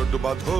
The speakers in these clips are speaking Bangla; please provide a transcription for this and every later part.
ছোট বাঁধো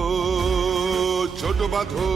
ছোট বাঁধো।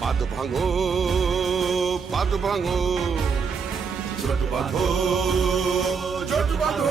পাদ ভাঙো পাদ ভাঙো। ছোট বাঁধো ছোট বাঁধো।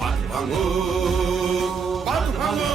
পাদ ভাঙো পাদ ভাঙো।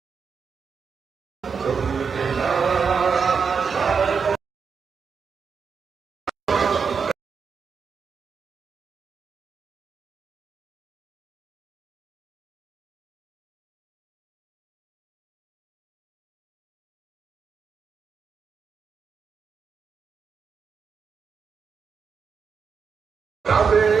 জয়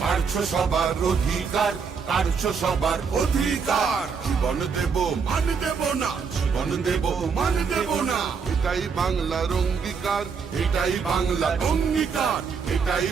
পারছ সবার অধিকার সবার অধিকার। জীবন দেব, মান দেব না, জীবন দেব, মান দেব না। এটাই এটাই এটাই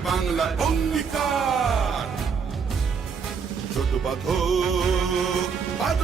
ছোট বাঁধো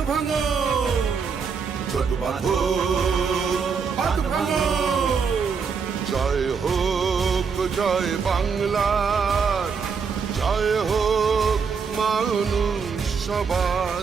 ভাঙো ছোট বাঁধ ভাঙো জয় হোক। জয় বাংলার জয় হোক মানুষ সবার।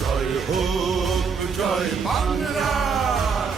জয় হোক, জয় বাংলার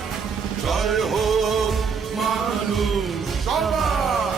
জয় হোক মানুষ সবার।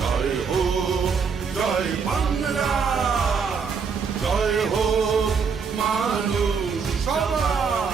জয় হোক, জয় বাংলার জয় হোক মানুষ সবার।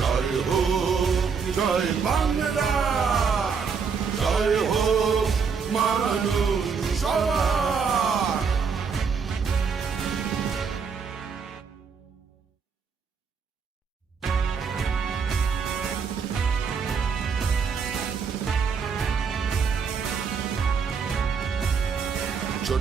জয় হোক, জয় বাংলা।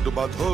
ছোট বাঁধো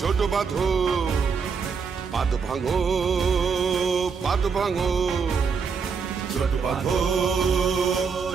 ছোট বাঁধো। পাদ ভাঙো পাদ ভাঙো। ছোট বাঁধো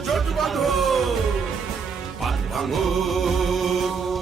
ছোট বাঁধো। পাদ ভাঙো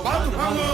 পাদ ভাঙো।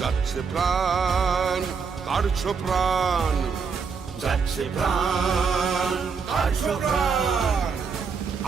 যাচ্ছে প্রাণ কারছো প্রাণ। যাচ্ছে প্রাণ, কাটছো প্রাণ।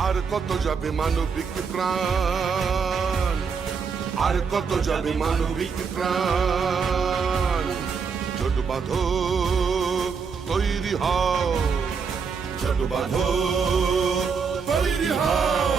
আর কত যাবে মানবিক প্রাণ? আর কত যাবে মানবিক প্রাণ। জোট বাঁধো তৈরি হও। ছোট বাঁধো তৈরি হও।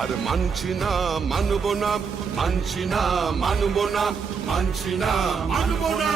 আর মানছি না, মানব না, মানছি না, মানব না, মানছি না, মানব না।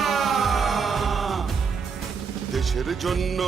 দেশের জন্য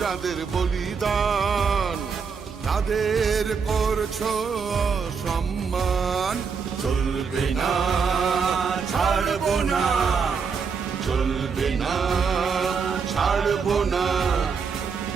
যাদের বলিদান, তাদের করছ সম্মান চলবে না ছাড়বো না চলবে না ছাড়বো না।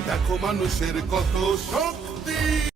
দেখো মানুষের কত শক্তি।